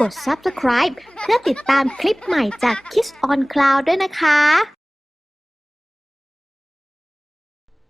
กด subscribe เพื่อติดตามคลิปใหม่จาก Kiss on Cloud ด้วยนะคะ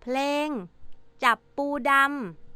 เพลง จับปูดำ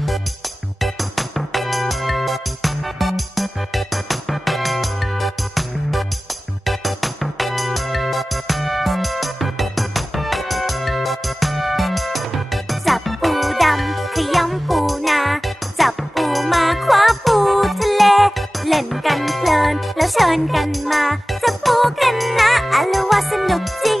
ลินแล้วเชิญกันมาจับปูกันนะอะละว่าสนุกจริง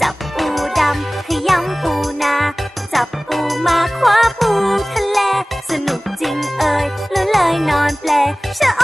จับปูดำขยำปูนา จับปูมาคว้าปูทะเล สนุกจริงเอ่ยแล้วเลยนอนเปลชะโอ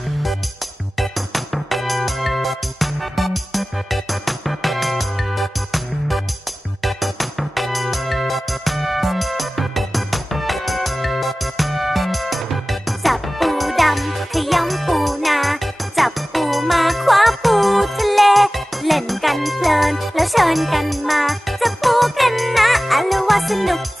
สนุก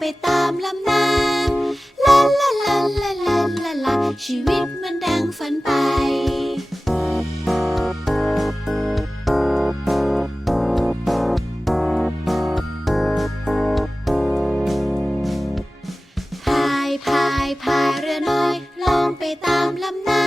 ไปตามลำน้ำลาลาลาลาลาลาลาชีวิตมันดังฝันไป พายพายพายเรือน้อยลองไปตามลำน้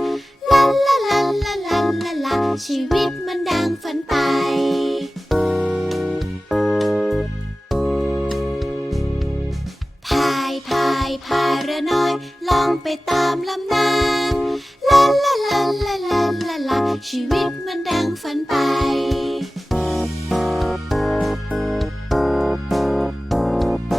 ำลาลาลาลาลาลาลาชีวิตมันดังฝันไป ตามลำน้ำลาลาลาลาลาลาลาชีวิตมันดังฝันไป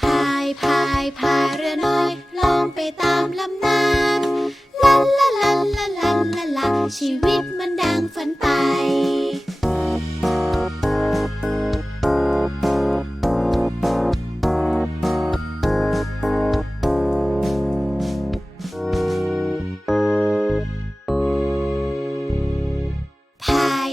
พายพายพายเรือน้อยลองไปตามลำน้ำลาลาลาลาลาลาลาชีวิตมันดังฝันไป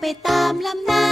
ไปตามลำน้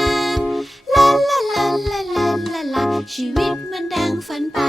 ำลาลาลาลาลาลาลาชีวิตมันดังฝันไป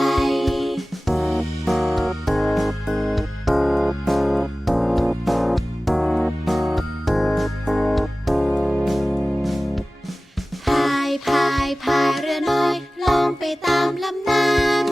พายพายพายเรือน้อยล่องไปตามลำน้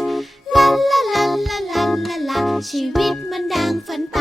ำลาลาลาลาลาลาลาชีวิตมันดังฝันไป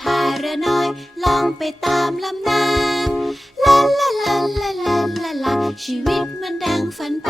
พาเรือน้อยลองไปตามลำน้ำลาลาลาลาลาลาลาชีวิตมันดังฝันไป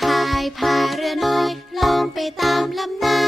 พายพาเรือนยลองไปตามลำน้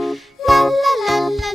ำลาลาลาลา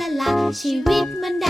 ลาลาชีวิตมันดั